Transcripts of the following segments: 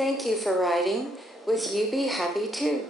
Thank you for riding with You Be Happy Too.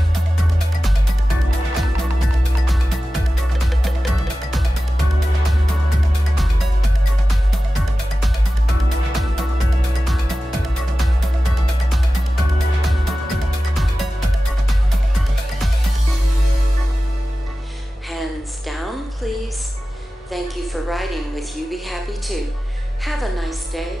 Hands down, please. Thank you for riding with You Be Happy Too. Have a nice day.